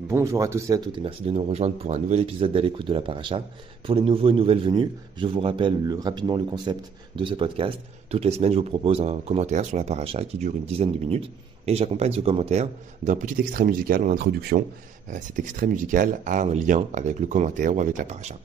Bonjour à tous et à toutes et merci de nous rejoindre pour un nouvel épisode d'À l'écoute de la Paracha. Pour les nouveaux et nouvelles venus, je vous rappelle rapidement le concept de ce podcast. Toutes les semaines, je vous propose un commentaire sur la Paracha qui dure une dizaine de minutes et j'accompagne ce commentaire d'un petit extrait musical en introduction. Euh, cet extrait musical a un lien avec le commentaire ou avec la Paracha.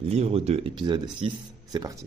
Livre 2, épisode 6, c'est parti.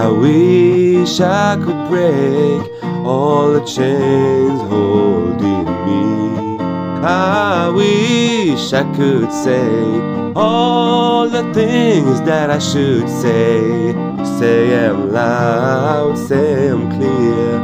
I wish I could break all the chains holding me. I wish I could say all the things that I should say. Say them loud, say them clear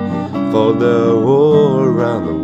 for the world around the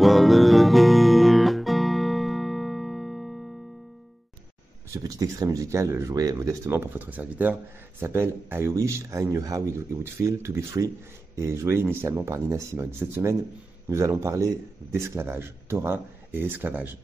extrait musical joué modestement pour votre serviteur s'appelle I Wish I Knew How It Would Feel to Be Free et joué initialement par Nina Simone. Cette semaine, nous allons parler d'esclavage, Torah et esclavage.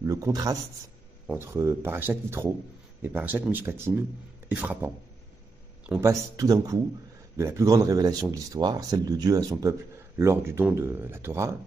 Le contraste entre Parashat Yitro et Parashat Mishpatim est frappant. On passe tout d'un coup de la plus grande révélation de l'histoire, celle de Dieu à son peuple lors du don de la Torah,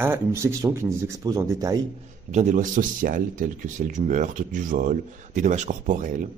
à une section qui nous expose en détail bien des lois sociales telles que celles du meurtre, du vol, des dommages corporels.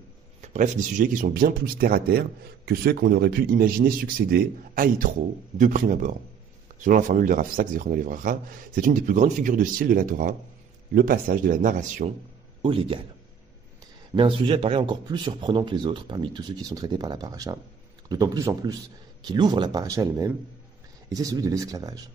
Bref, des sujets qui sont bien plus terre à terre que ceux qu'on aurait pu imaginer succéder à Yitro de prime abord. Selon la formule de Rav Sachs, c'est une des plus grandes figures de style de la Torah, le passage de la narration au légal. Mais un sujet apparaît encore plus surprenant que les autres parmi tous ceux qui sont traités par la paracha, d'autant plus en plus qu'il ouvre la paracha elle-même, et c'est celui de l'esclavage.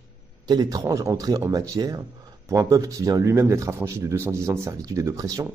Quelle étrange entrée en matière pour un peuple qui vient lui-même d'être affranchi de 210 ans de servitude et d'oppression,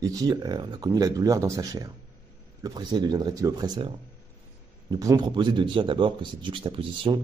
et qui euh, a connu la douleur dans sa chair. L'oppressé deviendrait-il oppresseur? Nous pouvons proposer de dire d'abord que cette juxtaposition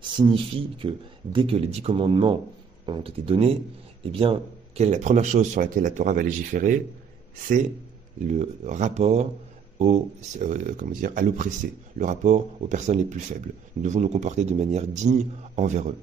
signifie que dès que les dix commandements ont été donnés, eh bien, quelle est la première chose sur laquelle la Torah va légiférer? C'est le rapport au, euh, comment dire, à l'oppressé, le rapport aux personnes les plus faibles. Nous devons nous comporter de manière digne envers eux.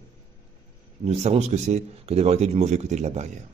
Nous savons ce que c'est que d'avoir été du mauvais côté de la barrière.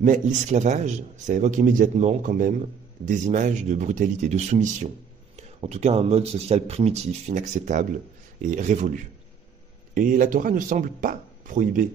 Mais l'esclavage, ça évoque immédiatement quand même des images de brutalité, de soumission. En tout cas, un mode social primitif, inacceptable et révolu. Et la Torah ne semble pas prohiber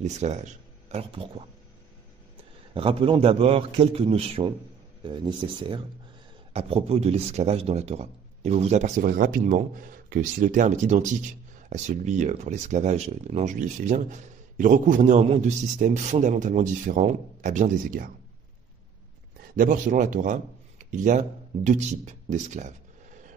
l'esclavage. Alors pourquoi? Rappelons d'abord quelques notions euh, nécessaires à propos de l'esclavage dans la Torah. Et vous vous apercevrez rapidement que si le terme est identique à celui euh, pour l'esclavage non juif, eh bien, il recouvre néanmoins deux systèmes fondamentalement différents à bien des égards. D'abord, selon la Torah, il y a deux types d'esclaves.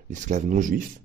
L'esclave non juif,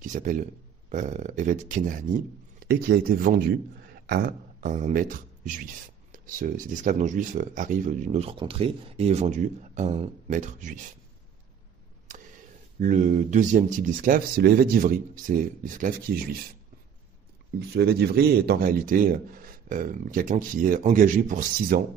qui s'appelle euh, Eved Kenani, et qui a été vendu à un maître juif. cet esclave non juif arrive d'une autre contrée et est vendu à un maître juif. Le deuxième type d'esclave, c'est le Eved Ivri, c'est l'esclave qui est juif. Évêque d'Ivry est en réalité euh, quelqu'un qui est engagé pour six ans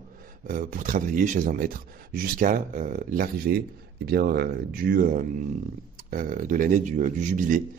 euh, pour travailler chez un maître jusqu'à euh, l'arrivée eh du, de l'année du, jubilé.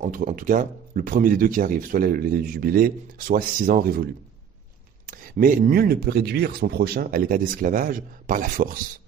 En tout cas, le premier des deux qui arrive, soit l'année du jubilé, soit six ans révolus. Mais nul ne peut réduire son prochain à l'état d'esclavage par la force.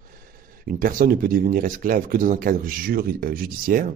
Une personne ne peut devenir esclave que dans un cadre judiciaire, euh,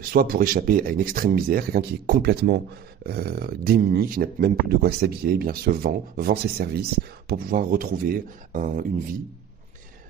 soit pour échapper à une extrême misère, quelqu'un qui est complètement euh, démuni, qui n'a même plus de quoi s'habiller, eh bien se vend, vend ses services pour pouvoir retrouver une vie.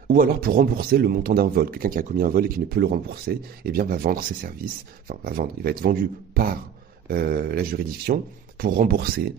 Ou alors pour rembourser le montant d'un vol. Quelqu'un qui a commis un vol et qui ne peut le rembourser, eh bien va vendre ses services. Enfin, va vendre. Il va être vendu par euh, la juridiction pour rembourser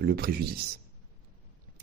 le préjudice.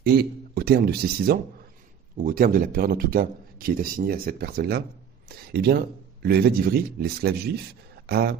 Et au terme de ces six ans, ou au terme de la période en tout cas qui est assignée à cette personne-là, eh bien le évêque d'Ivry, l'esclave juif, a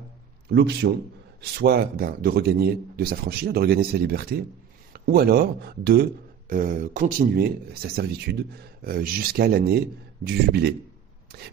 l'option soit ben, de regagner, de s'affranchir, de regagner sa liberté, ou alors de euh, continuer sa servitude euh, jusqu'à l'année du jubilé.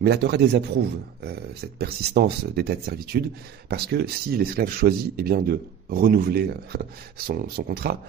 Mais la Torah désapprouve euh, cette persistance d'état de servitude parce que si l'esclave choisit eh de renouveler son, contrat,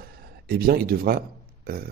eh bien, il devra,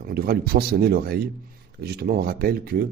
on devra lui poinçonner l'oreille. Justement, on rappelle que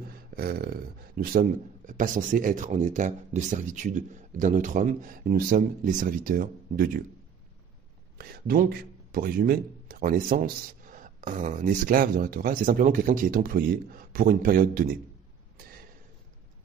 nous sommes pas censés être en état de servitude d'un autre homme, nous sommes les serviteurs de Dieu. Donc, pour résumer, en essence, un esclave dans la Torah, c'est simplement quelqu'un qui est employé pour une période donnée.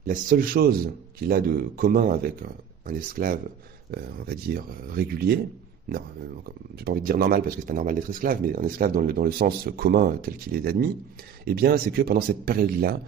la seule chose qu'il a de commun avec un, esclave, euh, on va dire, euh, régulier, non, j'ai pas envie de dire normal parce que c'est pas normal d'être esclave, mais un esclave dans le, dans le sens commun tel qu'il est admis, eh bien, c'est que pendant cette période-là,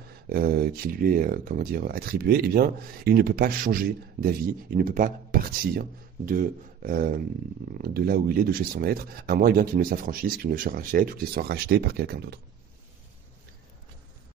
qui lui est, comment dire, attribuée, eh bien, il ne peut pas changer d'avis, il ne peut pas partir de, de là où il est, de chez son maître, à moins eh bien qu'il ne s'affranchisse, qu'il ne se rachète ou qu'il soit racheté par quelqu'un d'autre.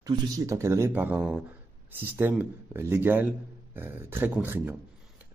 Tout ceci est encadré par un système euh, légal euh, très contraignant.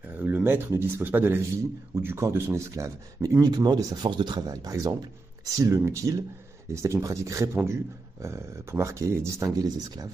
Euh, le maître ne dispose pas de la vie ou du corps de son esclave, mais uniquement de sa force de travail. Par exemple, s'il le mutile, et c'est une pratique répandue pour marquer et distinguer les esclaves,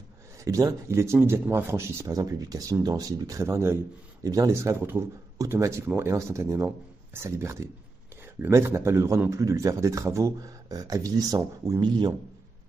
eh bien, il est immédiatement affranchi. par exemple, il lui casse une dent, s'il lui crève un œil, eh bien, l'esclave retrouve automatiquement et instantanément sa liberté. Le maître n'a pas le droit non plus de lui faire des travaux avilissants ou humiliants.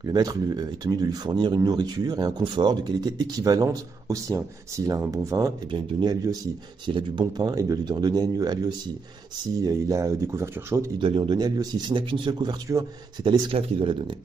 Le maître euh, est tenu de lui fournir une nourriture et un confort de qualité équivalente au sien. S'il a un bon vin, eh bien, il donne à lui aussi. S'il a du bon pain, il doit lui en donner à lui aussi. S'il euh, a des couvertures chaudes, il doit lui en donner à lui aussi. S'il n'a qu'une seule couverture, c'est à l'esclave qu'il doit la donner.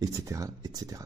Etc., etc.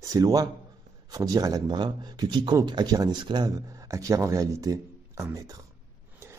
Ces lois font dire à l'Agmara que quiconque acquiert un esclave acquiert en réalité un maître.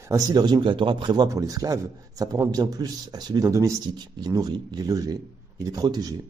Ainsi, le régime que la Torah prévoit pour l'esclave s'apparente bien plus à celui d'un domestique. Il est nourri, il est logé, il est protégé,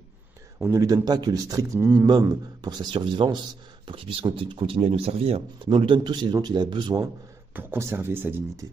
on ne lui donne pas que le strict minimum pour sa survivance, pour qu'il puisse continuer à nous servir, mais on lui donne tout ce dont il a besoin pour conserver sa dignité.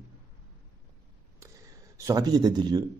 Ce rapide état des lieux,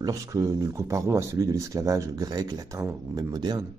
lorsque nous le comparons à celui de l'esclavage grec, latin ou même moderne,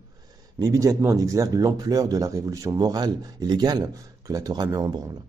met immédiatement en exergue l'ampleur de la révolution morale et légale que la Torah met en branle.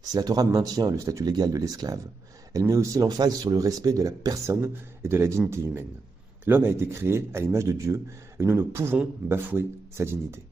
Si la Torah maintient le statut légal de l'esclave, elle met aussi l'emphase sur le respect de la personne et de la dignité humaine. L'homme a été créé à l'image de Dieu et nous ne pouvons bafouer sa dignité.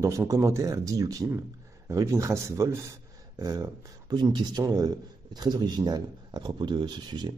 Dans son commentaire, dit Yukim, Rabbi Wolf euh, pose une question euh, très originale à propos de ce sujet.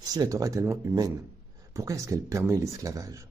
Si la Torah est tellement humaine, pourquoi est-ce qu'elle permet l'esclavage?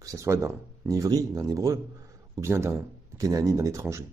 Que ce soit d'un ivri, d'un hébreu, ou bien d'un canaanite, d'un étranger.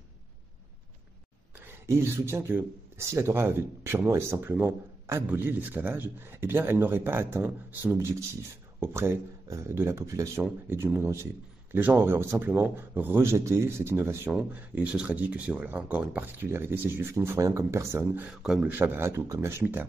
Et il soutient que si la Torah avait purement et simplement aboli l'esclavage, eh bien, elle n'aurait pas atteint son objectif auprès euh, de la population et du monde entier. Les gens auraient simplement rejeté cette innovation et se seraient dit que c'est voilà, encore une particularité, ces juifs qui ne font rien comme personne, comme le Shabbat ou comme la Shemitah.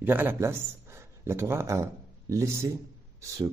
Eh bien, à la place, la Torah a laissé ce,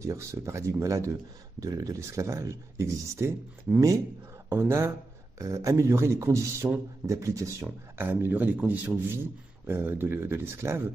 dire, ce paradigme-là de, de, l'esclavage exister, mais on a euh, amélioré les conditions d'application, a amélioré les conditions de vie euh, de, l'esclave,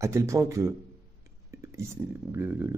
à tel point que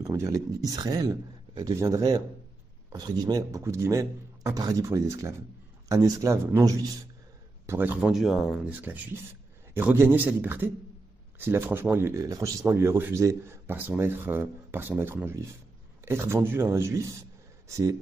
comment dire, Israël deviendrait, entre guillemets, beaucoup de guillemets, un paradis pour les esclaves. Un esclave non juif pourrait être vendu à un esclave juif et regagner sa liberté si l'affranchissement lui est refusé par son maître, euh, par son maître non juif. Être vendu à un juif, c'est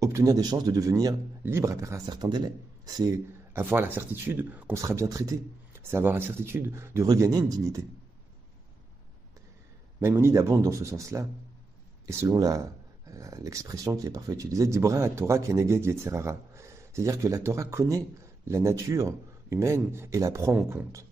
obtenir des chances de devenir libre après un certain délai. C'est avoir la certitude qu'on sera bien traité c'est avoir la certitude de regagner une dignité. Maïmonide abonde dans ce sens-là, et selon l'expression qui est parfois utilisée, Dibra Torah Keneged Yetzerara. C'est-à-dire que la Torah connaît la nature humaine et la prend en compte.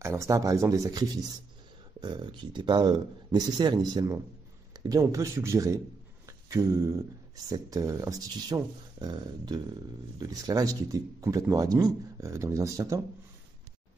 À l'instar, par exemple, des sacrifices, euh, qui n'étaient pas euh, nécessaires initialement. Eh bien, on peut suggérer que cette euh, institution de, de l'esclavage qui était complètement admise dans les anciens temps,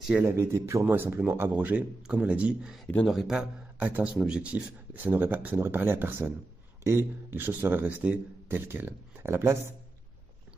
si elle avait été purement et simplement abrogée, comme on l'a dit, eh bien, n'aurait pas atteint son objectif, ça n'aurait, pas, parlé à personne. Et les choses seraient restées telles quelles. À la place,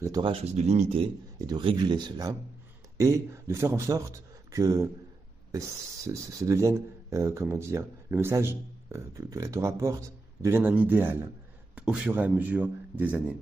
la Torah a choisi de limiter et de réguler cela, et de faire en sorte que ce, devienne, euh, comment dire, le message euh, que, la Torah porte devienne un idéal au fur et à mesure des années.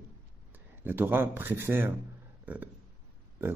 La Torah préfère, euh,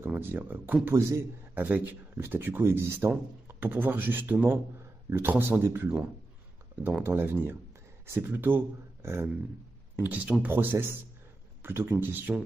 comment dire, composer avec le statu quo existant pour pouvoir justement le transcender plus loin dans, l'avenir. C'est plutôt euh, une question de process plutôt qu'une question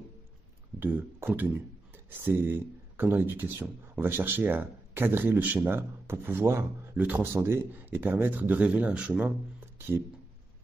de contenu. C'est comme dans l'éducation. On va chercher à cadrer le schéma pour pouvoir le transcender et permettre de révéler un chemin qui est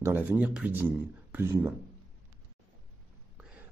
dans l'avenir plus digne, plus humain.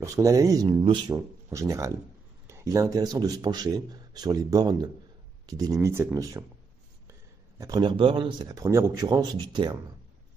Lorsqu'on analyse une notion, en général, il est intéressant de se pencher sur les bornes qui délimitent cette notion. La première borne, c'est la première occurrence du terme.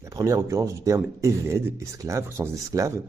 La première occurrence du terme Eved, esclave, au sens d'esclave,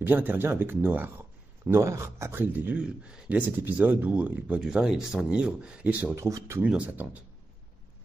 eh bien, intervient avec Noar. Noir, après le déluge, il a cet épisode où il boit du vin, il s'enivre et il se retrouve tout nu dans sa tente.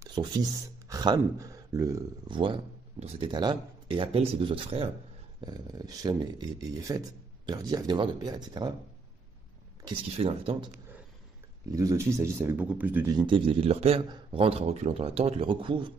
Son fils, Ham, le voit dans cet état-là et appelle ses deux autres frères, euh, Shem et, et, et leur dit ah, Venez voir notre père, etc. Qu'est-ce qu'il fait dans la tente? Les deux autres fils agissent avec beaucoup plus de dignité vis-à-vis de leur père, rentrent en reculant dans la tente, le recouvrent.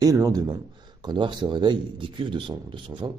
Et le lendemain, quand Noir se réveille et décuve de son, de son vin,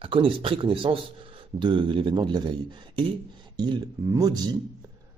a pris connaissance de, l'événement de la veille. Et il maudit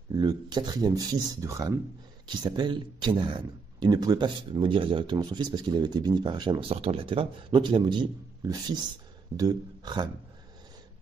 le quatrième fils de Ham, qui s'appelle Kenaan. Il ne pouvait pas maudire directement son fils parce qu'il avait été béni par Hachem en sortant de la Teva, donc il a maudit le fils de Ham,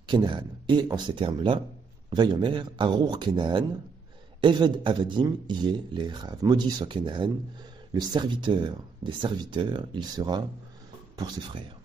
Kenaan. Et en ces termes-là, Vayomer, Arour Kenaan, Eved Avadim Yé Rav. Maudit soit Kenaan, le serviteur des serviteurs, il sera pour ses frères.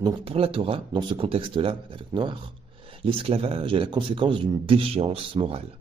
Donc pour la Torah, dans ce contexte-là, avec Noir, l'esclavage est la conséquence d'une déchéance morale.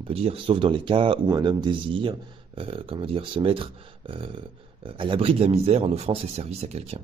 On peut dire, sauf dans les cas où un homme désire, euh, comment dire, se mettre euh, à l'abri de la misère en offrant ses services à quelqu'un.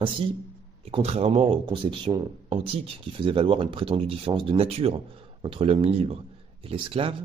Ainsi, et contrairement aux conceptions antiques qui faisaient valoir une prétendue différence de nature entre l'homme libre et l'esclave,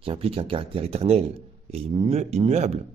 qui implique un caractère éternel et immuable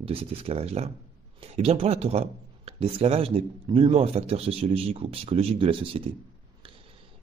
de cet esclavage-là, eh bien pour la Torah, l'esclavage n'est nullement un facteur sociologique ou psychologique de la société.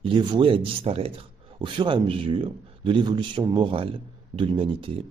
Il est voué à disparaître au fur et à mesure de l'évolution morale de l'humanité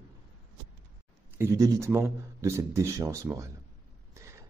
et du délitement de cette déchéance morale.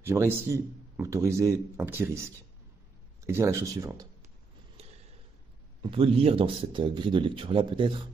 J'aimerais ici m'autoriser un petit risque et dire la chose suivante. On peut lire dans cette grille de lecture-là peut-être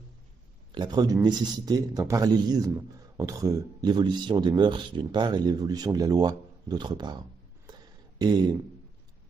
la preuve d'une nécessité d'un parallélisme entre l'évolution des mœurs d'une part et l'évolution de la loi d'autre part. Et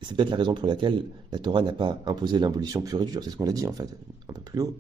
c'est peut-être la raison pour laquelle la Torah n'a pas imposé l'abolition pure et dure, c'est ce qu'on a dit en fait, un peu plus haut,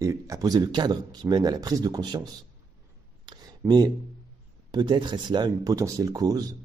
et a posé le cadre qui mène à la prise de conscience. Mais peut-être est-ce là une potentielle cause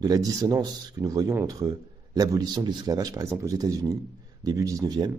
de la dissonance que nous voyons entre l'abolition de l'esclavage, par exemple aux États-Unis, début 19e,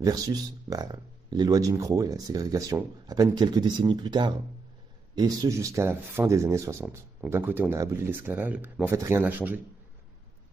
versus bah, les lois Jim Crow et la ségrégation, à peine quelques décennies plus tard, et ce jusqu'à la fin des années 60. Donc d'un côté, on a aboli l'esclavage, mais en fait, rien n'a changé.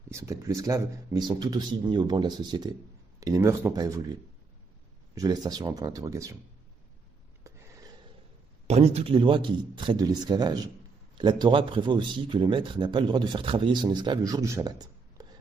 Ils sont peut-être plus esclaves, mais ils sont tout aussi mis au banc de la société. Et les mœurs n'ont pas évolué. Je laisse ça sur un point d'interrogation. Parmi toutes les lois qui traitent de l'esclavage, la Torah prévoit aussi que le maître n'a pas le droit de faire travailler son esclave le jour du Shabbat,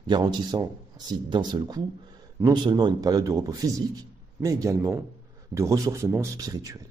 garantissant ainsi d'un seul coup non seulement une période de repos physique, mais également de ressourcement spirituel.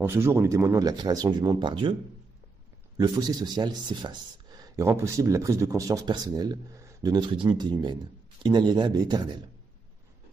En ce jour où nous témoignons de la création du monde par Dieu, le fossé social s'efface et rend possible la prise de conscience personnelle de notre dignité humaine, inaliénable et éternelle.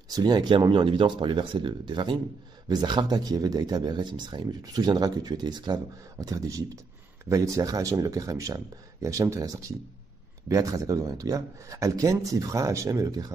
Ce lien est clairement mis en évidence par le verset de Devarim Vezacharta qui avait Daïta Beret Imsraim. Tu te souviendras que tu étais esclave en terre d'Égypte. Et Hashem te l'a sorti.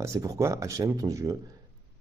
C'est pourquoi Hashem, ton Dieu,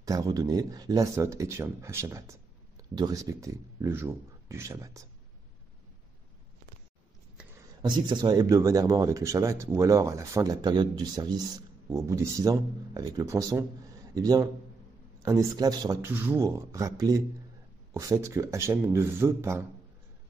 t'a redonné la sot et Hashabbat. De respecter le jour du Shabbat ainsi que ce soit hebdomadairement avec le Shabbat, ou alors à la fin de la période du service, ou au bout des six ans, avec le poinçon, eh bien, un esclave sera toujours rappelé au fait que Hachem ne veut pas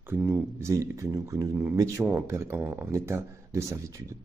que nous que nous, que nous, nous mettions en, en, état de servitude.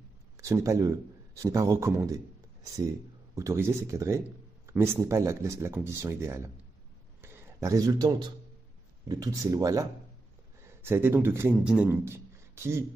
Ce n'est pas, le, ce n'est pas recommandé. C'est autorisé, c'est cadré, mais ce n'est pas la, la condition idéale. La résultante de toutes ces lois-là, ça a été donc de créer une dynamique qui,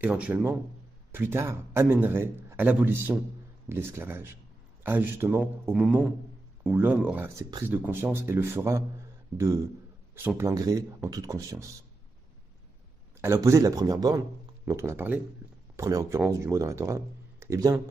éventuellement, plus tard, amènerait à l'abolition de l'esclavage, à justement au moment où l'homme aura cette prise de conscience et le fera de son plein gré en toute conscience. À l'opposé de la première borne dont on a parlé, première occurrence du mot dans la Torah, eh bien,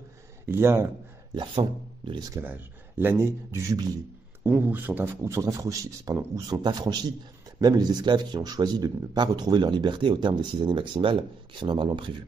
il y a la fin de l'esclavage, l'année du jubilé, où sont, affranchis, pardon, sont affranchis même les esclaves qui ont choisi de ne pas retrouver leur liberté au terme des six années maximales qui sont normalement prévues.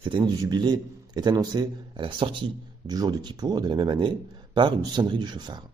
Cette année du jubilé est annoncée à la sortie du jour de Kippour de la même année par une sonnerie du chauffard.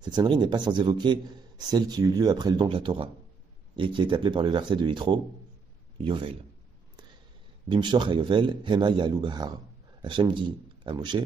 Cette sonnerie n'est pas sans évoquer celle qui eut lieu après le don de la Torah et qui est appelée par le verset de Yitro, Yovel. Bimshoch Yovel, Hema Bahar. Hachem dit à Moshe,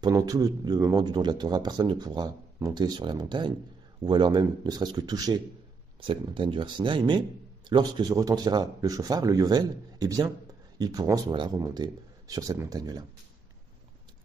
pendant tout le, moment du don de la Torah, personne ne pourra monter sur la montagne, ou alors même ne serait-ce que toucher cette montagne du Arsinaï, mais lorsque se retentira le chauffard, le Yovel, eh bien, ils pourront à ce moment-là remonter sur cette montagne-là.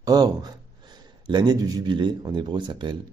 Or, L'année du jubilé en hébreu s'appelle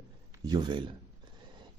Yovel.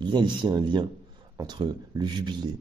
Il y a ici un lien entre le jubilé,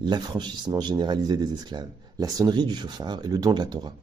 l'affranchissement généralisé des esclaves, la sonnerie du chauffard et le don de la Torah.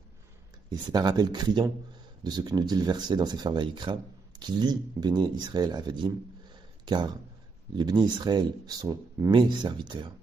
Et c'est un rappel criant de ce que nous dit le verset dans Sefer Vayikra, qui lie Béné Israël à Vadim, car les Béné Israël sont mes serviteurs.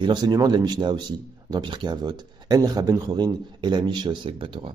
Et l'enseignement de la Mishnah aussi, dans Pirkei Avot, En ben chorin et la Batora,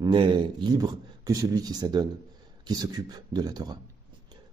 n'est libre que celui qui s'adonne, qui s'occupe de la Torah.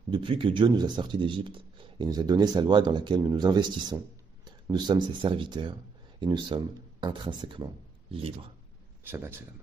Depuis que Dieu nous a sortis d'Égypte et nous a donné sa loi dans laquelle nous nous investissons, nous sommes ses serviteurs et nous sommes intrinsèquement libres. Shabbat Shalom.